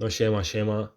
No siema, siema.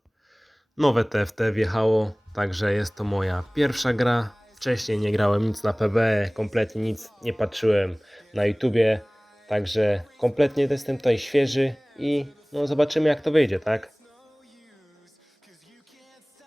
Nowe TFT wjechało, także jest to moja pierwsza gra. Wcześniej nie grałem nic na PB, kompletnie nic nie patrzyłem na YouTubie, także kompletnie jestem tutaj świeży i no zobaczymy jak to wyjdzie, tak?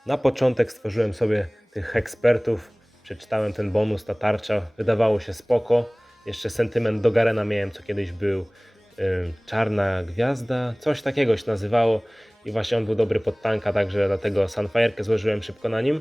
Na początek stworzyłem sobie tych ekspertów, przeczytałem ten bonus, ta tarcza, wydawało się spoko. Jeszcze sentyment do Garena miałem, co kiedyś był y, Czarna Gwiazda, coś takiego się nazywało i właśnie on był dobry pod tanka, także dlatego Sunfire'kę złożyłem szybko na nim.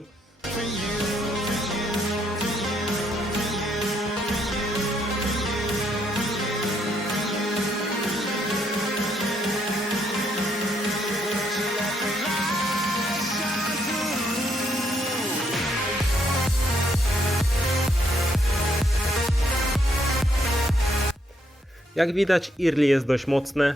Jak widać, Early jest dość mocne,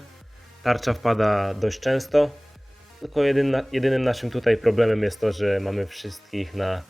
tarcza wpada dość często. Tylko jedyna, jedynym naszym tutaj problemem jest to, że mamy wszystkich na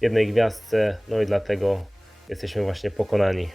jednej gwiazdce, no i dlatego jesteśmy właśnie pokonani.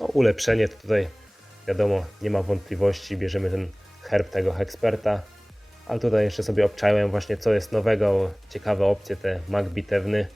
No, ulepszenie to tutaj wiadomo, nie ma wątpliwości, bierzemy ten herb tego eksperta. Ale tutaj jeszcze sobie obczaiłem właśnie co jest nowego, ciekawe opcje, te mag bitewny.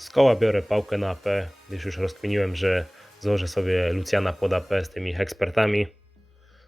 Z koła biorę pałkę na AP, gdyż już rozkminiłem, że złożę sobie Luciana pod AP z tymi ekspertami.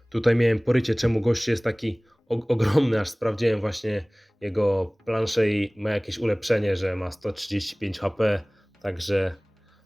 Tutaj miałem porycie, czemu gość jest taki ogromny, aż sprawdziłem właśnie jego planszę i ma jakieś ulepszenie, że ma 135 HP, także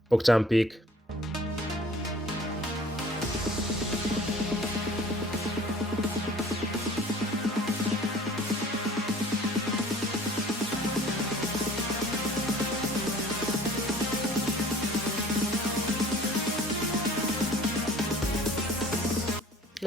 pokczampik.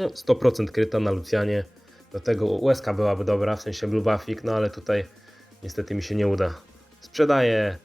No, 100% kryta na Lucianie. Do tego USK byłaby dobra, w sensie Blue Buffik, no ale tutaj niestety mi się nie uda. Sprzedaję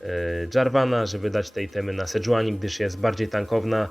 yy, Jarvana, żeby dać te itemy na Sejuani, gdyż jest bardziej tankowna.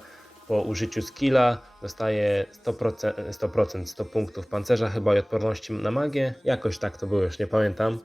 Po użyciu skilla dostaje 100%, 100%, 100 punktów pancerza chyba i odporności na magię. Jakoś tak to było, już nie pamiętam.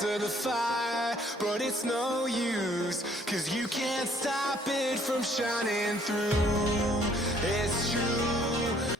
To the fire, but it's no use, cause you can't stop it from shining through. It's true.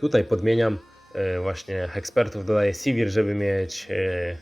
Tutaj podmieniam e, właśnie ekspertów, dodaję Sivir, żeby mieć e,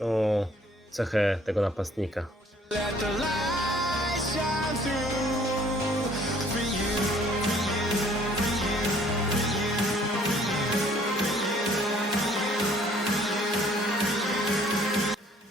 no, cechę tego napastnika. Let the light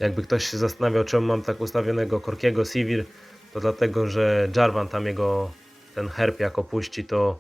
Jakby ktoś się zastanawiał, czemu mam tak ustawionego Korkiego Sivir, to dlatego, że Jarvan tam jego ten herb jak opuści, to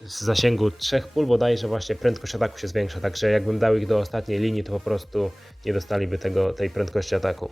z zasięgu trzech pól bodajże właśnie prędkość ataku się zwiększa, także jakbym dał ich do ostatniej linii, to po prostu nie dostaliby tego, tej prędkości ataku.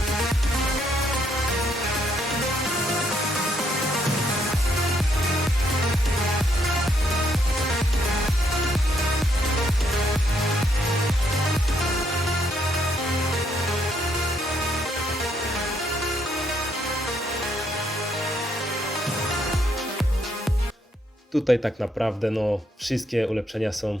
Tutaj tak naprawdę no wszystkie ulepszenia są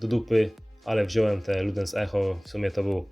do dupy, ale wziąłem te Ludens Echo, w sumie to był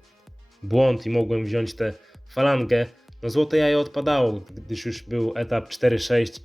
błąd i mogłem wziąć tę falangę. No złote jajo odpadało, gdyż już był etap 4-6,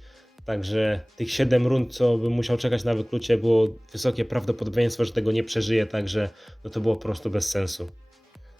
także tych 7 rund, co bym musiał czekać na wyklucie, było wysokie prawdopodobieństwo, że tego nie przeżyję, także no to było po prostu bez sensu.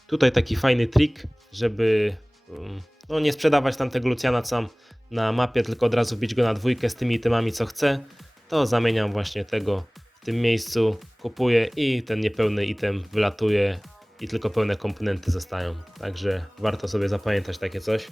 Tutaj taki fajny trik, żeby um, no, nie sprzedawać tamtego Luciana sam na mapie, tylko od razu wbić go na dwójkę z tymi itemami, co chcę, to zamieniam właśnie tego w tym miejscu, kupuję i ten niepełny item wylatuje i tylko pełne komponenty zostają. Także warto sobie zapamiętać takie coś.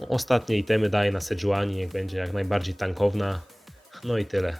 No, Ostatnie itemy daję na Sejuani, niech będzie jak najbardziej tankowna. No i tyle.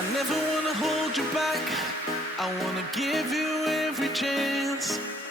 I never wanna hold you back. I wanna give you every chance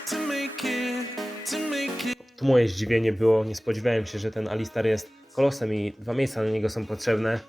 Tu moje zdziwienie było, nie spodziewałem się, że ten Alistar jest kolosem i dwa miejsca na niego są potrzebne.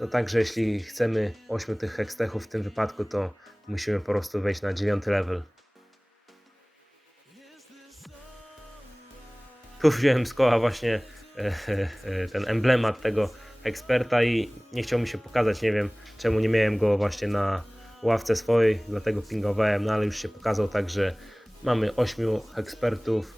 No także jeśli chcemy 8 tych hextechów w tym wypadku, to musimy po prostu wejść na 9 level. Tu wziąłem z koła właśnie e, e, e, ten emblemat tego eksperta i nie chciał mi się pokazać, nie wiem czemu nie miałem go właśnie na ławce swojej, dlatego pingowałem, no ale już się pokazał, także mamy 8 ekspertów,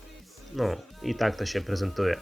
no i tak to się prezentuje.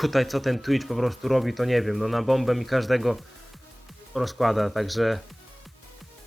Tutaj co ten Twitch po prostu robi, to nie wiem. No na bombę mi każdego rozkłada, także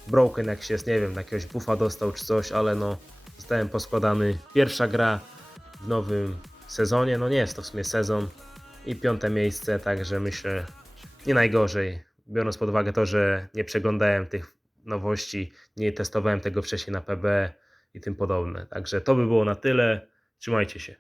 broken jak jest, nie wiem, jakiegoś buffa dostał czy coś, ale no zostałem poskładany. Pierwsza gra w nowym sezonie, no nie jest to w sumie sezon i piąte miejsce, także myślę nie najgorzej, biorąc pod uwagę to, że nie przeglądałem tych nowości, nie testowałem tego wcześniej na PB i tym podobne. Także to by było na tyle. Trzymajcie się.